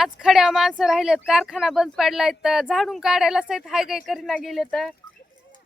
आज खड्या माणसं राहिलेत कारखाना बंद पडलाय तर झाडून काढायला सहित हाय काय करीना गेले तर.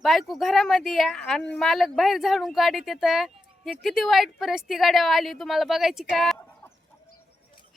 बायको घरामध्ये या आणि मालक बाहेर झाडून काढत येतं. हे किती वाईट परिस्थिती गाड्या आली तुम्हाला बघायची का?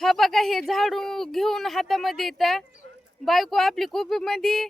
हा बघा हे झाडू घेऊन हातामध्ये येतं. बायको आपली कोपीमध्ये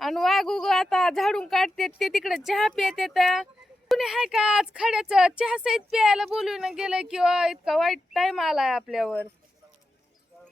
आणि वाघू आता झाडून काढते ते तिकडे चहा पियत येतं. कुणी आहे का आज खड्याचं चहा सहित प्यायला बोलून गेलं किंवा इतका वाईट टाइम आलाय आपल्यावर.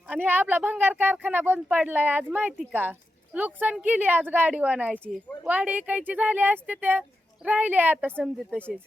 आणि हे आपला भंगार कारखाना बंद पडलाय आज माहिती का? नुकसान केली आज गाडी वाणायची वाडी ऐकायची झाली असते त्या राहिले आता समजे तसेच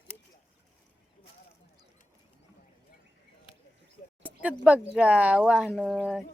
बघा वाहन.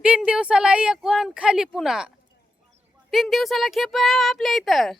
तीन दिवसाला एक वाहन खाली पुन्हा. तीन दिवसाला खेप आहे हो आपल्या इथं.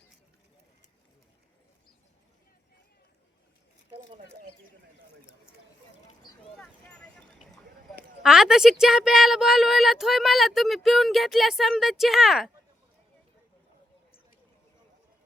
आता शिक चहा प्यायला बोलवायला थोय मला तुम्ही पिऊन घेतल्या समजा चहा.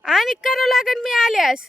आणि करावं लागेल मी आल्यास.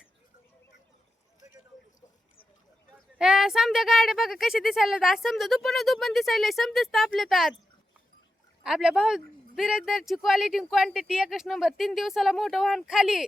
समजा गाड्या बघा कशा दिसायला आज समजा दुपण दुपण दिसायला समजच तापलेत आज. आपल्या भाऊ बिराजदारची क्वालिटी क्वांटिटी एकच नंबर तीन दिवसाला मोठं वाहन खाली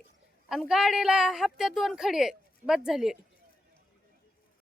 आणि गाडीला हप्त्यात दोन खडे बस झाले.